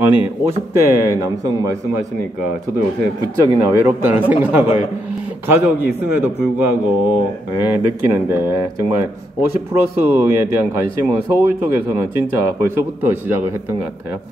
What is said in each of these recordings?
아니 50대 남성 말씀하시니까 저도 요새 부쩍이나 외롭다는 생각을 가족이 있음에도 불구하고 예, 느끼는데 정말 50 플러스에 대한 관심은 서울 쪽에서는 진짜 벌써부터 시작을 했던 것 같아요.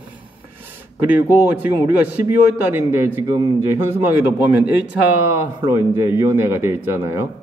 그리고 지금 우리가 12월 달인데 지금 이제 현수막에도 보면 1차로 이제 위원회가 되어 있잖아요.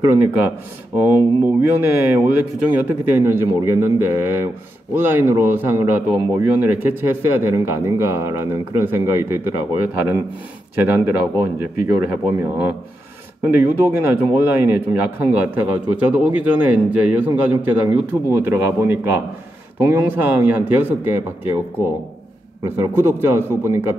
그러니까 어뭐 위원회 원래 규정이 어떻게 되어 있는지 모르겠는데 온라인으로 상으라도 뭐 위원회를 개최했어야 되는 거 아닌가라는 그런 생각이 들더라고요. 다른 재단들하고 이제 비교를 해보면. 근데 유독이나 좀 온라인에 좀 약한 것 같아가지고 저도 오기 전에 이제 여성가족재단 유튜브 들어가 보니까 동영상이 한 대여섯 개밖에 없고 그래서 구독자 수 보니까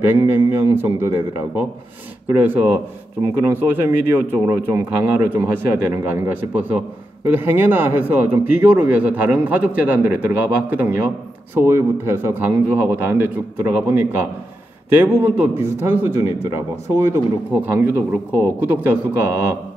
백 몇 명 정도 되더라고. 그래서 좀 그런 소셜미디어 쪽으로 좀 강화를 좀 하셔야 되는 거 아닌가 싶어서 그래서 행여나 해서 좀 비교를 위해서 다른 가족재단들에 들어가 봤거든요. 서울부터 해서 강주하고 다른 데 쭉 들어가 보니까 대부분 또 비슷한 수준이 있더라고. 서울도 그렇고 강주도 그렇고 구독자 수가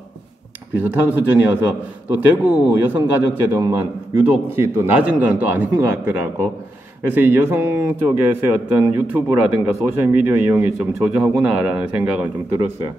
비슷한 수준이어서 또 대구 여성가족재단만 유독히 또 낮은 건 또 아닌 것 같더라고. 그래서 이 여성 쪽에서 어떤 유튜브라든가 소셜미디어 이용이 좀 저조하구나라는 생각은 좀 들었어요.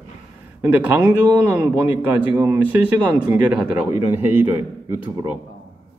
근데 강주는 보니까 지금 실시간 중계를 하더라고 이런 회의를 유튜브로.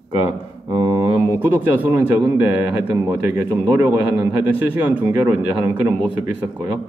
그러니까 어 뭐 구독자 수는 적은데 하여튼 뭐 되게 좀 노력을 하는 하여튼 실시간 중계로 이제 하는 그런 모습이 있었고요.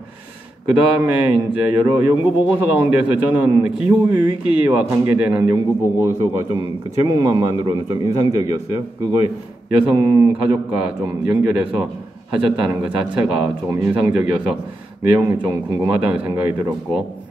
그 다음에 이제 여러 연구 보고서 가운데서 저는 기후 위기와 관계되는 연구 보고서가 좀 그 제목만으로는 좀 인상적이었어요. 그걸 여성 가족과 좀 연결해서 하셨다는 것 자체가 조금 인상적이어서 내용이 좀 궁금하다는 생각이 들었고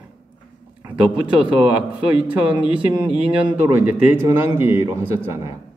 덧붙여서 앞서 2022년도로 이제 대전환기로 하셨잖아요.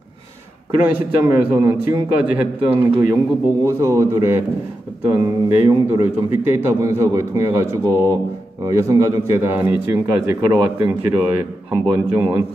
그런 시점에서는 지금까지 했던 그 연구 보고서들의 어떤 내용들을 좀 빅데이터 분석을 통해 가지고 어, 여성가족재단이 지금까지 걸어왔던 길을 한 번쯤은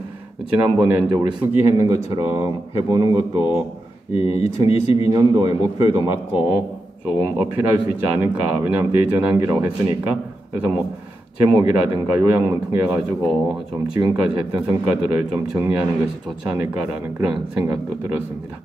지난번에 이제 우리 수기했는 것처럼 해보는 것도 이 2022년도의 목표에도 맞고 조금 어필할 수 있지 않을까. 왜냐하면 대전환기라고 했으니까. 그래서 뭐 제목이라든가 요약문 통해 가지고 좀 지금까지 했던 성과들을 좀 정리하는 것이 좋지 않을까라는 그런 생각도 들었습니다.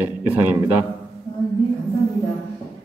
예, 이상입니다. 아, 네, 감사합니다.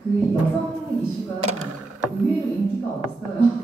그 여성 이슈가 의외로 인기가 없어요.